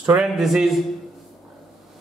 Student, this is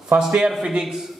first year physics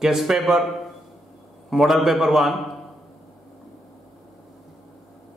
guess paper, model paper 1.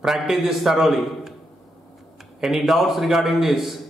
Practice this thoroughly. Any doubts regarding this?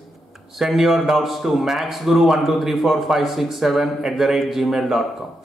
Send your doubts to maxguru123456 at the rate gmail.com.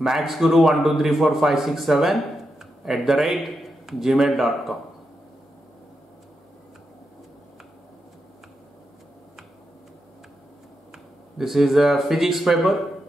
maxguru123456 at the rate gmail.com. This is a physics paper.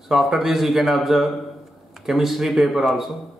So after this you can observe chemistry paper also.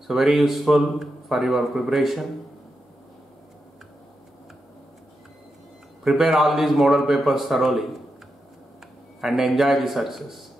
So very useful for your preparation. Prepare all these model papers thoroughly and enjoy the success.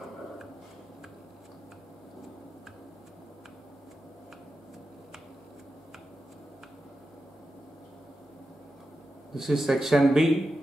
This is section B,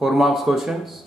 4 marks questions.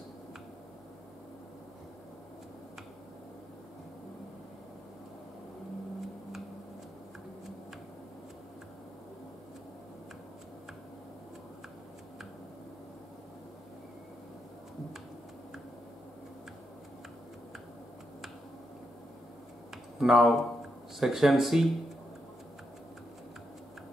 Now, section C.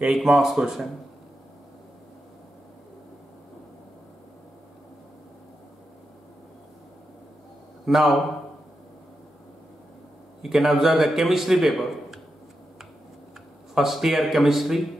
Eight marks question. Now, you can observe the chemistry paper. First year chemistry.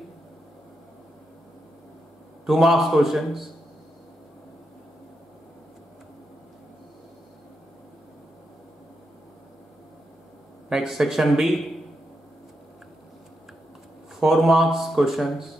Two marks questions. Next section B. Four marks questions.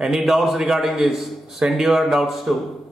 Any doubts regarding this? Send your doubts to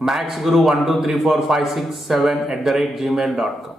maxguru123456 at the rate gmail.com.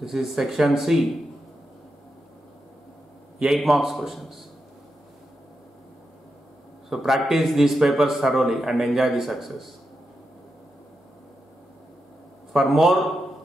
This is section C. 8 marks questions. So practice these papers thoroughly and enjoy the success. For more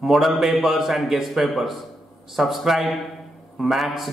model papers and guess papers, subscribe Max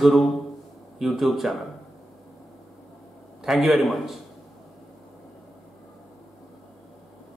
YouTube channel. Thank you very much.